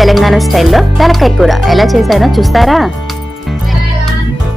తెలంగాణ స్టైల్లో తలకాయ కూర ఎలా చేశానో చూస్తారా?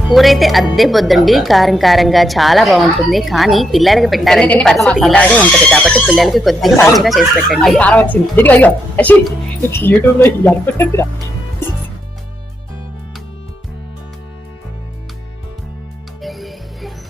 కూర అయితే అద్దె పొద్దండి కారం కారంగా చాలా బాగుంటుంది. కానీ పిల్లలకి పెట్టాలంటే పరిస్థితి ఇలాగే ఉంటది కాబట్టి పిల్లలకి కొద్దిగా మంచిగా చేసి పెట్టండి.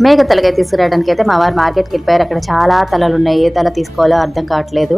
మేక తలకాయ తీసుకురావడానికి అయితే మా వారు మార్కెట్కి వెళ్ళిపోయారు. అక్కడ చాలా తలలు ఉన్నాయి. ఏ తల తీసుకోవాలో అర్థం కావట్లేదు.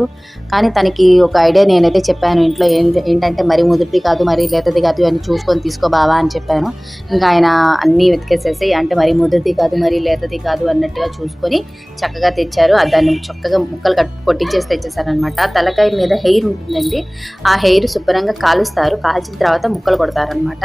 కానీ తనకి ఒక ఐడియా నేనైతే చెప్పాను. ఇంట్లో ఏంటంటే మరి ముదుటిది కాదు మరి లేతది కాదు అని చూసుకొని తీసుకో బావా అని చెప్పాను. ఇంకా ఆయన అన్నీ వెతికేసేసి అంటే మరి ముదుటిది కాదు మరి లేతది కాదు అన్నట్టుగా చూసుకొని చక్కగా తెచ్చారు. దాన్ని చక్కగా ముక్కలు కట్ కొట్టించేసి తెచ్చేసారనమాట తలకాయ మీద హెయిర్ ఉంటుందండి. ఆ హెయిర్ శుభ్రంగా కాలుస్తారు. కాల్చిన తర్వాత ముక్కలు కొడతారనమాట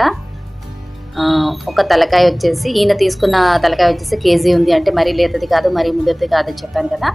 ఒక తలకాయ వచ్చేసి ఈయన తీసుకున్న తలకాయ వచ్చేసి కేజీ ఉంది అంటే మరీ లేతది కాదు మరీ ముదిరిది కాదని చెప్పాను కదా.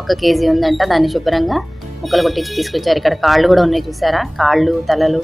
ఒక కేజీ ఉందంట దాన్ని శుభ్రంగా ముక్కలు కొట్టించి తీసుకొచ్చారు. ఇక్కడ కాళ్ళు కూడా ఉన్నాయి చూసారా? కాళ్ళు తలలు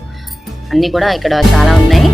అన్నీ కూడా ఇక్కడ చాలా ఉన్నాయి.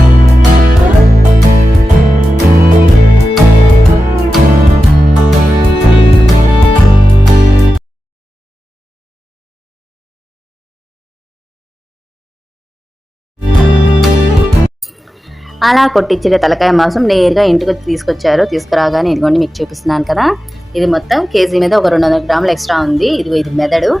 అలా కొట్టించిన తలకాయ మాంసం నేరుగా ఇంటికి తీసుకొచ్చారు. తీసుకురాగానే ఇదిగోండి మీకు చూపిస్తున్నాను కదా. ఇది మొత్తం కేజీ మీద ఒక రెండు వందల గ్రాములు ఎక్స్ట్రా ఉంది. ఇదిగో ఇది మెదడు.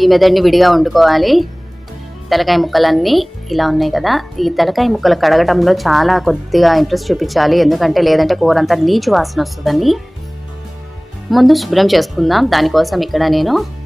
ఈ మెదడుని విడిగా వండుకోవాలి. తలకాయ ముక్కలన్నీ ఇలా ఉన్నాయి కదా. ఈ తలకాయ ముక్కలు కడగటంలో చాలా కొద్దిగా ఇంట్రెస్ట్ చూపించాలి. ఎందుకంటే లేదంటే కూర అంతా నీచు వాసన వస్తుందని. ముందు శుభ్రం చేసుకుందాం. దానికోసం ఇక్కడ నేను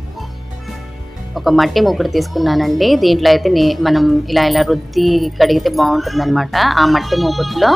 ఒక మట్టి మూకుడు తీసుకున్నానండి. దీంట్లో అయితే మనం ఇలా ఇలా రుద్ది కడిగితే బాగుంటుంది ఆ మట్టి మూకుడులో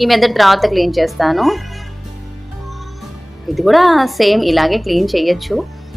ఈ మెదడు తర్వాత క్లీన్ చేస్తాను. ఇది కూడా సేమ్ ఇలాగే క్లీన్ చేయొచ్చు.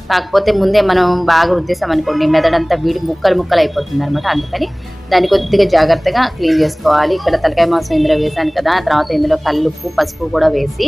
కాకపోతే ముందే మనం బాగా రుద్దేసామనుకోండి మెదడంతా వీడి ముక్కలు ముక్కలు అయిపోతుంది అనమాట అందుకని దాన్ని కొద్దిగా జాగ్రత్తగా క్లీన్ చేసుకోవాలి. ఇక్కడ తలకాయ మాంసం ఇందులో వేసాను కదా తర్వాత ఇందులో కల్లుప్పు పసుపు కూడా వేసి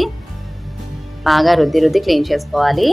బాగా రుద్ది రుద్ది క్లీన్ చేసుకోవాలి.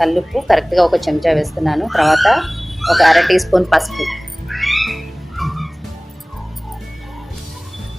కల్లుప్పు కరెక్ట్గా ఒక చెంచా వేస్తున్నాను. తర్వాత ఒక అర టీ స్పూన్ పసుపు.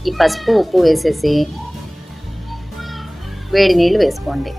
ఈ పసుపు ఉప్పు వేసేసి వేడి నీళ్ళు వేసుకోండి.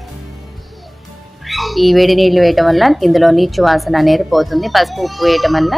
ఈ వేడి నీళ్ళు వేయటం వల్ల ఇందులో నీచు వాసన అనేది పోతుంది. పసుపు ఉప్పు వేయటం వల్ల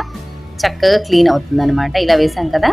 చక్కగా క్లీన్ అవుతుంది అనమాట ఇలా వేసాం కదా?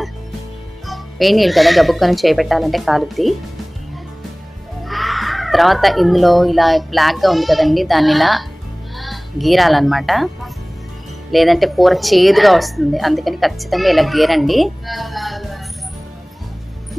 వేడి నీళ్ళు కదా గబుక్కను చేపెట్టాలంటే కాలుద్ది. తర్వాత ఇందులో ఇలా బ్లాక్గా ఉంది కదండి దాన్ని ఇలా గీరాలన్నమాట. లేదంటే కూర చేదుగా వస్తుంది. అందుకని ఖచ్చితంగా ఇలా గీరండి.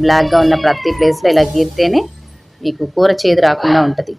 బ్లాక్గా ఉన్న ప్రతి ప్లేస్లో ఇలా గీరితేనే మీకు కూర చేదు రాకుండా ఉంటుంది.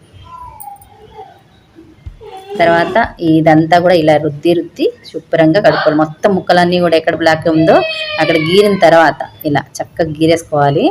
తర్వాత ఇదంతా కూడా ఇలా రుద్ది రుద్ది శుభ్రంగా కడుక్కోవాలి. మొత్తం ముక్కలన్నీ కూడా ఎక్కడ బ్లాక్ ఉందో అక్కడ గీరిన తర్వాత ఇలా చక్కగా గీరేసుకోవాలి.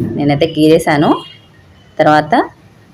నేనైతే గీరేసాను తర్వాత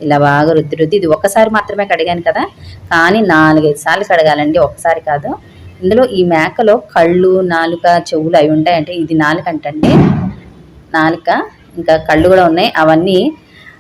ఇలా బాగా రుద్ది రుద్ది ఇది ఒకసారి మాత్రమే కడిగాను కదా కానీ నాలుగైదు సార్లు కడగాలండి ఒకసారి కాదు. ఇందులో ఈ మేకలో కళ్ళు నాలుక చెవులు అవి ఉంటాయంటే ఇది నాలుక అంటండి. నాలుక ఇంకా కళ్ళు కూడా ఉన్నాయి. అవన్నీ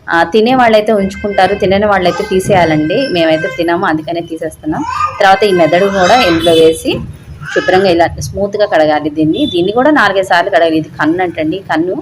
ఆ, తినే వాళ్ళైతే ఉంచుకుంటారు తినని వాళ్ళైతే తీసేయాలండి. మేమైతే తినాము అందుకనే తీసేస్తున్నాం. తర్వాత ఈ మెదడు కూడా ఇందులో వేసి శుభ్రంగా ఇలా స్మూత్గా కడగాలి దీన్ని. దీన్ని కూడా నాలుగైదు సార్లు కడగాలి. ఇది కన్ను అంటండి కన్ను.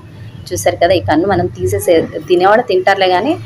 చూసారు కదా ఈ కన్ను మనం తీసేసే తినేవాళ్ళు తింటారులే కానీ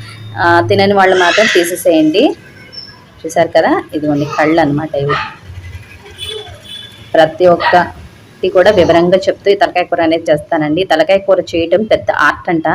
తినని వాళ్ళు మాత్రం తీసేసేయండి. చూసారు కదా ఇదిగోండి కళ్ళు అనమాట ఇవి. ప్రతి ఒక్కటి కూడా వివరంగా చెప్తూ ఈ తలకాయ కూర అనేది చేస్తానండి. తలకాయ కూర చేయటం పెద్ద ఆర్ట్ అంట.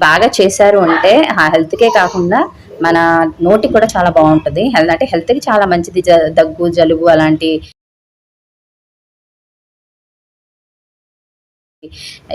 బాగా చేశారు అంటే ఆ హెల్త్కే కాకుండా మన నోటికి కూడా చాలా బాగుంటుంది. హెల్త్ అంటే హెల్త్కి చాలా మంచిది. జ- దగ్గు జలుబు అలాంటి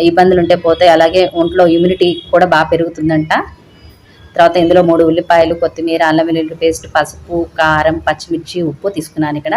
ఇబ్బందులు ఉంటే పోతాయి. అలాగే ఒంట్లో ఇమ్యూనిటీ కూడా బాగా పెరుగుతుందంట. తర్వాత ఇందులో మూడు ఉల్లిపాయలు కొత్తిమీర అల్లం వెల్లుల్లి పేస్ట్ పసుపు కారం పచ్చిమిర్చి ఉప్పు తీసుకున్నాను ఇక్కడ.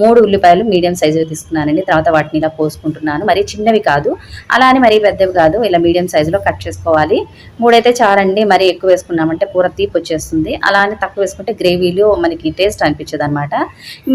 మూడు ఉల్లిపాయలు మీడియం సైజువి తీసుకున్నానండి. తర్వాత వాటిని ఇలా కోసుకుంటున్నాను మరి చిన్నవి కాదు. అలా అని మరీ పెద్దవి కాదు. ఇలా మీడియం సైజులో కట్ చేసుకోవాలి. మూడైతే చారండి. మరి ఎక్కువ వేసుకున్నామంటే కూర తీపి వచ్చేస్తుంది. అలా అని తక్కువ వేసుకుంటే గ్రేవీలో మనకి టేస్ట్ అనిపించదు అనమాట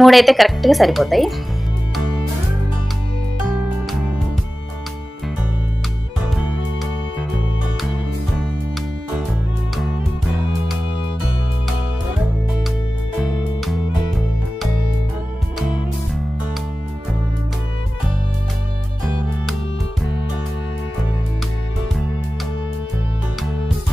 మూడైతే కరెక్ట్గా సరిపోతాయి.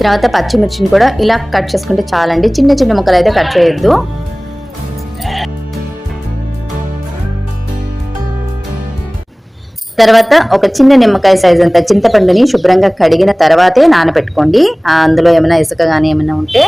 తర్వాత పచ్చిమిర్చిని కూడా ఇలా కట్ చేసుకుంటే చాలండి. చిన్న చిన్న ముక్కలు అయితే కట్ చేయొద్దు. తర్వాత ఒక చిన్న నిమ్మకాయ సైజ్ అంత చింతపండుని శుభ్రంగా కడిగిన తర్వాతే నానబెట్టుకోండి. అందులో ఏమైనా ఇసుక కానీ ఏమైనా ఉంటే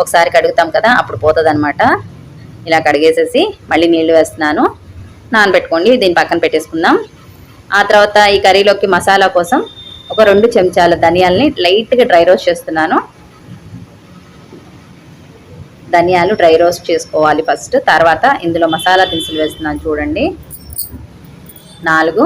ఒకసారి కడుగుతాం కదా అప్పుడు పోతుంది అనమాట ఇలా కడిగేసేసి మళ్ళీ నీళ్ళు వేస్తున్నాను. నానబెట్టుకోండి దీన్ని పక్కన పెట్టేసుకుందాం. ఆ తర్వాత ఈ కర్రీలోకి మసాలా కోసం ఒక రెండు చెంచాల ధనియాలని లైట్గా డ్రై రోస్ట్ చేస్తున్నాను. ధనియాలు డ్రై రోస్ట్ చేసుకోవాలి ఫస్ట్. తర్వాత ఇందులో మసాలా దినుసులు వేస్తున్నాను చూడండి. నాలుగు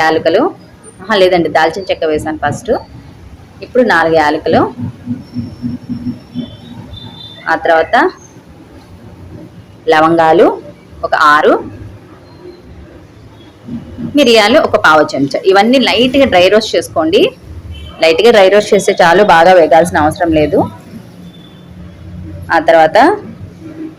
యాలకులు. లేదండి దాల్చిన చెక్క వేసాను ఫస్ట్. ఇప్పుడు నాలుగు యాలకులు. ఆ తర్వాత లవంగాలు ఒక ఆరు. మిరియాలు ఒక పావు చెంచా. ఇవన్నీ లైట్గా డ్రై రోస్ట్ చేసుకోండి. లైట్గా డ్రై రోస్ట్ చేస్తే చాలు బాగా వేగాల్సిన అవసరం లేదు. ఆ తర్వాత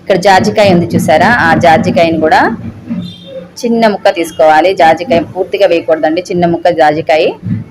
ఇక్కడ జాజికాయ ఉంది చూసారా? ఆ జాజికాయని కూడా చిన్న ముక్క తీసుకోవాలి. జాజికాయ పూర్తిగా వేయకూడదండి చిన్న ముక్క జాజికాయ.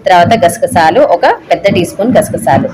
తర్వాత గసగసాలు ఒక పెద్ద టీ స్పూన్ గసగసాలు.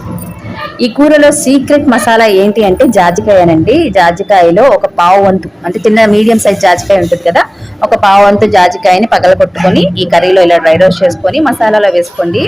ఈ కూరలో సీక్రెట్ మసాలా ఏంటి అంటే జాజికాయనండి. జాజికాయలో ఒక పావు వంతు అంటే చిన్న మీడియం సైజ్ జాజికాయ ఉంటుంది కదా ఒక పావు వంతు జాజికాయని పగల కొట్టుకొని ఈ కర్రీలో ఇలా డ్రై రోస్ట్ చేసుకొని మసాలాలో వేసుకోండి.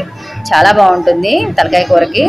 చాలా బాగుంటుంది తలకాయ కూరకి.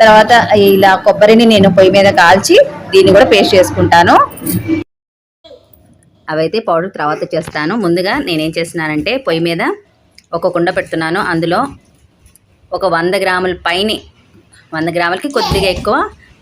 తర్వాత ఇలా కొబ్బరిని నేను పొయ్యి మీద కాల్చి దీన్ని కూడా పేస్ట్ చేసుకుంటాను. అవైతే పౌడర్ తర్వాత చేస్తాను. ముందుగా నేనేం చేస్తున్నానంటే పొయ్యి మీద ఒక కుండ పెడుతున్నాను. అందులో ఒక వంద గ్రాముల పైన వంద గ్రాములకి కొద్దిగా ఎక్కువ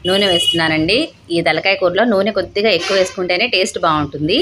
నూనె వేస్తున్నానండి. ఈ తలకాయ కూరలో నూనె కొద్దిగా ఎక్కువ వేసుకుంటేనే టేస్ట్ బాగుంటుంది.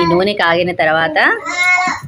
ఈ నూనె కాగిన తర్వాత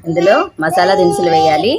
ఇందులో మసాలా దినుసులు వేయాలి.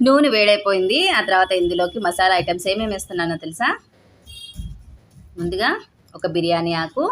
నూనె వేడైపోయింది. ఆ తర్వాత ఇందులోకి మసాలా ఐటమ్స్ ఏమేమి వేస్తున్నానో తెలుసా? ముందుగా ఒక బిర్యానీ ఆకు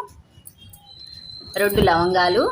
రెండు లవంగాలు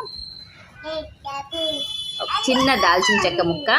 చిన్న దాల్చిన చెక్క ముక్క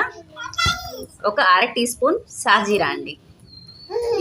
ఒక అర టీ స్పూన్ సాజీరా అండి.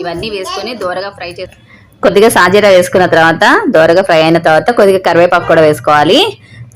ఇవన్నీ వేసుకొని దోరగా ఫ్రై చేసి కొద్దిగా సాజీరా వేసుకున్న తర్వాత దోరగా ఫ్రై అయిన తర్వాత కొద్దిగా కరివేపాకు కూడా వేసుకోవాలి.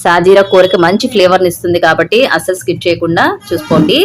సాజీరా కూరకి మంచి ఫ్లేవర్ని ఇస్తుంది కాబట్టి అస్సలు స్కిప్ చేయకుండా చూసుకోండి.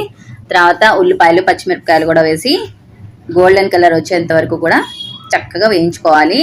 తర్వాత ఉల్లిపాయలు పచ్చిమిరపకాయలు కూడా వేసి గోల్డెన్ కలర్ వచ్చేంత వరకు కూడా చక్కగా వేయించుకోవాలి.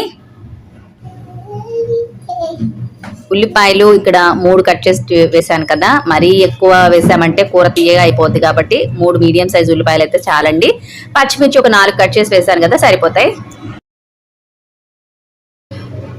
ఉల్లిపాయలు ఇక్కడ మూడు కట్ చేసి వేసాను కదా. మరీ ఎక్కువ వేసామంటే కూర తీయగా అయిపోద్ది కాబట్టి మూడు మీడియం సైజ్ ఉల్లిపాయలు అయితే చాలండి. పచ్చిమిర్చి ఒక నాలుగు కట్ చేసి వేసాను కదా సరిపోతాయి.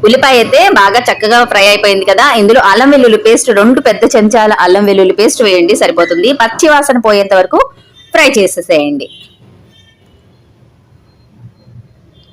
ఉల్లిపాయ అయితే బాగా చక్కగా ఫ్రై అయిపోయింది కదా. ఇందులో అల్లం వెల్లుల్లి పేస్ట్ రెండు పెద్ద చెంచాల అల్లం వెల్లుల్లి పేస్ట్ వేయండి సరిపోతుంది. పచ్చి వాసన పోయేంత వరకు ఫ్రై చేసేసేయండి.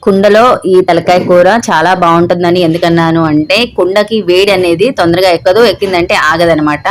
కుండలో ఈ తలకాయ కూర చాలా బాగుంటుందని ఎందుకన్నాను అంటే కుండకి వేడి అనేది తొందరగా ఎక్కదు ఎక్కిందంటే ఆగదనమాట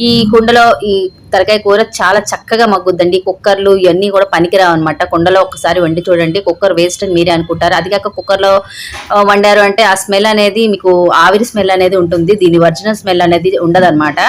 ఈ కుండలో ఈ తలకాయ కూర చాలా చక్కగా మగ్గుద్దండి. కుక్కర్లు ఇవన్నీ కూడా పనికిరావు అనమాట కుండలో ఒకసారి వండి చూడండి. కుక్కర్ వేస్ట్ అని మీరే అనుకుంటారు. అది కాక కుక్కర్లో వండారు అంటే ఆ స్మెల్ అనేది మీకు ఆవిరి స్మెల్ అనేది ఉంటుంది. దీని ఒరిజినల్ స్మెల్ అనేది ఉండదన్నమాట.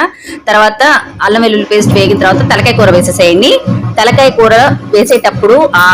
తర్వాత అల్లం వెల్లుల్లి పేస్ట్ వేగిన తర్వాత తలకాయ కూర వేసేసేయండి. తలకాయ కూర వేసేటప్పుడు ఆ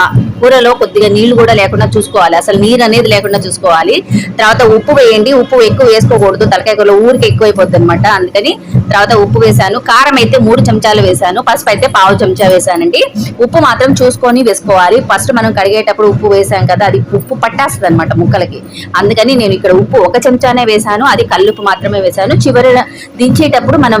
కూరలో కొద్దిగా నీళ్ళు కూడా లేకుండా చూసుకోవాలి. అసలు నీరు అనేది లేకుండా చూసుకోవాలి. తర్వాత ఉప్పు వేయండి. ఉప్పు ఎక్కువ వేసుకోకూడదు. తలకాయ కూరలో ఊరికి ఎక్కువైపోద్ది అనమాట అందుకని తర్వాత ఉప్పు వేసాను. కారం అయితే మూడు చెంచాలు వేసాను పసుపు అయితే పావు చెంచా వేశానండి. ఉప్పు మాత్రం చూసుకొని వేసుకోవాలి. ఫస్ట్ మనం కడిగేటప్పుడు ఉప్పు వేసాం కదా అది ఉప్పు పట్టేస్తుంది అనమాట ముక్కలకి. అందుకని నేను ఇక్కడ ఉప్పు ఒక చెంచానే వేసాను అది కల్లుప్పు మాత్రమే వేసాను చివరి దించేటప్పుడు మనం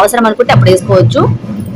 అవసరం అనుకుంటే అప్పుడు వేసుకోవచ్చు.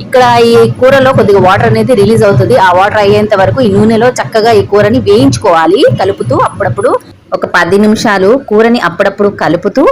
ఇక్కడ ఈ కూరలో కొద్దిగా వాటర్ అనేది రిలీజ్ అవుతుంది. ఆ వాటర్ అయ్యేంత వరకు ఈ నూనెలో చక్కగా ఈ కూరని వేయించుకోవాలి. కలుపుతూ అప్పుడప్పుడు ఒక పది నిమిషాలు కూరని అప్పుడప్పుడు కలుపుతూ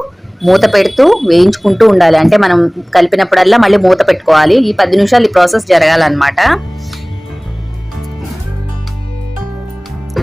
మూత పెడుతూ వేయించుకుంటూ ఉండాలి. అంటే మనం కలిపినప్పుడల్లా మళ్ళీ మూత పెట్టుకోవాలి. ఈ పది నిమిషాలు ఈ ప్రాసెస్ జరగాలన్నమాట.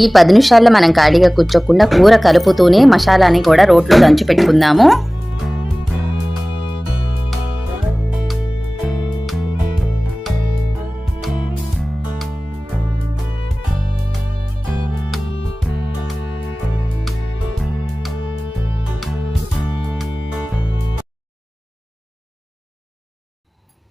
ఈ పది నిమిషాల్లో మనం ఖాళీగా కూర్చోకుండా కూర కలుపుతూనే మసాలాని కూడా రోట్లో దంచి పెట్టుకుందాము.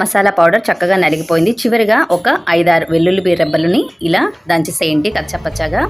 మసాలా పౌడర్ చక్కగా నలిగిపోయింది. చివరిగా ఒక ఐదారు వెల్లుల్లి రెబ్బలని ఇలా దంచేసేయండి కచ్చపచ్చగా.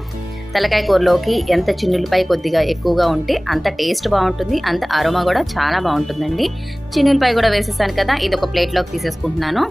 తలకాయ కూరలోకి ఎంత చిన్నులపై కొద్దిగా ఎక్కువగా ఉంటే అంత టేస్ట్ బాగుంటుంది అంత అరోమా కూడా చాలా బాగుంటుందండి. చిన్నులపై కూడా వేసేసాను కదా ఇది ఒక ప్లేట్లోకి తీసేసుకుంటున్నాను.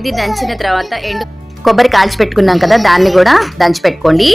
ఇది దంచిన తర్వాత ఎండు కొబ్బరి కాల్చి పెట్టుకున్నాం కదా దాన్ని కూడా దంచి పెట్టుకోండి.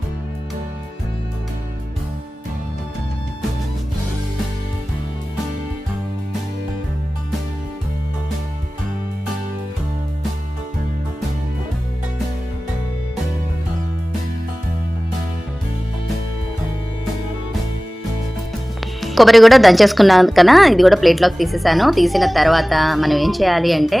కొబ్బరి కూడా దంచేసుకున్నాను కదా ఇది కూడా ప్లేట్లోకి తీసేసాను. తీసిన తర్వాత మనం ఏం చేయాలి అంటే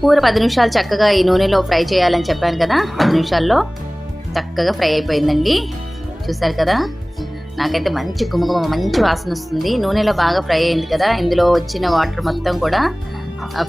కూర పది నిమిషాలు చక్కగా ఈ నూనెలో ఫ్రై చేయాలని చెప్పాను కదా పది నిమిషాల్లో చక్కగా ఫ్రై అయిపోయిందండి. చూసారు కదా నాకైతే మంచి గుమగుమ మంచి వాసన వస్తుంది. నూనెలో బాగా ఫ్రై అయింది కదా ఇందులో వచ్చిన వాటర్ మొత్తం కూడా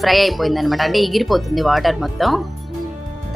ఫ్రై అయిపోయింది అనమాట అంటే ఎగిరిపోతుంది వాటర్ మొత్తం.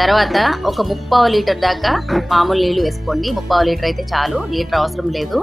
తర్వాత ఒక ముప్పావు లీటర్ దాకా మామూలు నీళ్ళు వేసుకోండి. ముప్పావు లీటర్ అయితే చాలు లీటర్ అవసరం లేదు.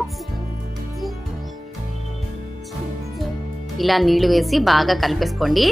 ఇలా నీళ్ళు వేసి బాగా కలిపేసుకోండి.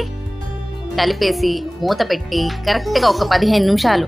కలిపేసి మూత పెట్టి కరెక్ట్గా ఒక పదిహేను నిమిషాలు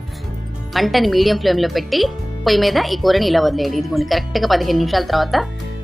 మంటని మీడియం ఫ్లేమ్లో పెట్టి పొయ్యి మీద ఈ కూరని ఇలా వదిలేయండి. ఇదిగోండి కరెక్ట్గా పదిహేను నిమిషాల తర్వాత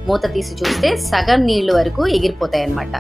మూత తీసి చూస్తే సగం నీళ్ళు వరకు ఎగిరిపోతాయి అన్నమాట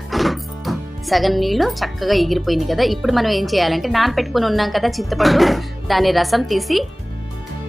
సగం నీళ్ళు చక్కగా ఎగిరిపోయింది కదా. ఇప్పుడు మనం ఏం చేయాలంటే నానపెట్టుకుని ఉన్నాం కదా చింతపండు దాని రసం తీసి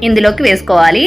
ఇందులోకి వేసుకోవాలి.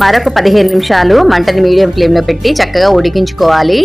మరొక పదిహేను నిమిషాలు మంటని మీడియం ఫ్లేమ్లో పెట్టి చక్కగా ఉడికించుకోవాలి.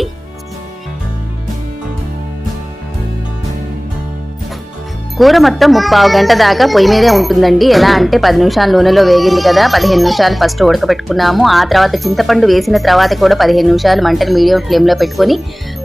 కూర మొత్తం ముప్పావు గంట దాకా పొయ్యి మీదే ఉంటుందండి. ఎలా అంటే పది నిమిషాలు నూనెలో వేగింది కదా పదిహేను నిమిషాలు ఫస్ట్ ఉడకబెట్టుకున్నాము. ఆ తర్వాత చింతపండు వేసిన తర్వాత కూడా పదిహేను నిమిషాలు మంటని మీడియం ఫ్లేమ్లో పెట్టుకొని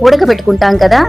ఉడకబెట్టుకుంటాం కదా.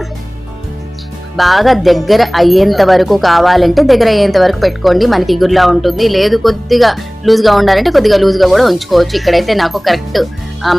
బాగా దగ్గర అయ్యేంత వరకు కావాలంటే దగ్గర అయ్యేంత వరకు పెట్టుకోండి. మనకి ఇగురులా ఉంటుంది. లేదు కొద్దిగా లూజ్గా ఉండాలంటే కొద్దిగా లూజ్గా కూడా ఉంచుకోవచ్చు. ఇక్కడైతే నాకు కరెక్ట్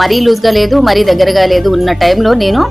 మరీ లూజ్గా లేదు మరీ దగ్గరగా లేదు ఉన్న టైంలో నేను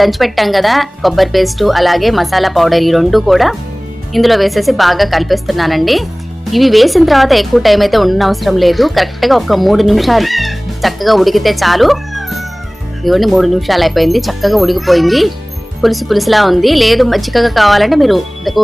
దంచిపెట్టాం కదా కొబ్బరి పేస్ట్ అలాగే మసాలా పౌడర్ ఈ రెండు కూడా ఇందులో వేసేసి బాగా కలిపేస్తున్నానండి. ఇవి వేసిన తర్వాత ఎక్కువ టైం అయితే ఉండనవసరం లేదు. కరెక్ట్గా ఒక మూడు నిమిషాలు చక్కగా ఉడికితే చాలు. ఇవన్నీ మూడు నిమిషాలు అయిపోయింది. చక్కగా ఉడికిపోయింది. పులుసు పులుసులా ఉంది. లేదు చిక్కగా కావాలంటే మీరు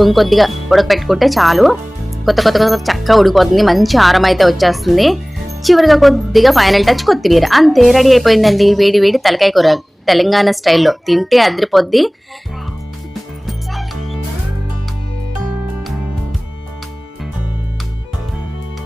ఇంకొద్దిగా ఉడకపెట్టుకుంటే చాలు. కొత్త కొత్త కొత్త చక్కగా ఉడిపోతుంది మంచి ఆరం అయితే వచ్చేస్తుంది. చివరిగా కొద్దిగా ఫైనల్ టచ్ కొత్తిమీర. అంతే రెడీ అయిపోయిందండి. వేడి వేడి తలకాయ కూర తెలంగాణ స్టైల్లో. తింటే అదిరిపోద్ది.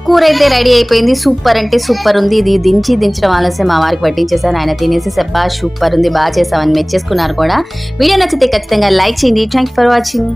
కూర అయితే రెడీ అయిపోయింది. సూపర్ అంటే సూపర్ ఉంది. ఇది దించి దించడం ఆలస్యం. మా వారికి పట్టించేసాను ఆయన తినేసి సెబ్బా సూపర్ ఉంది బాగా చేసామని మెచ్చేసుకున్నారు కూడా. వీడియో నచ్చితే ఖచ్చితంగా లైక్ చేయండి. థ్యాంక్ ఫర్ వాచింగ్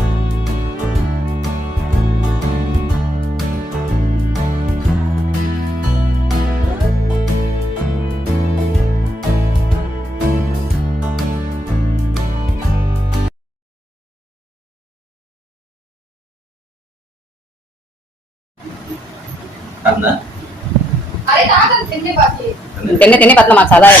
తిన్న తినే పట్ల మాకు చదవాలి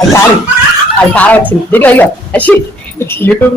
అది చాలు అది కారం వచ్చింది దిగు అయ్యో అషి యూట్యూబ్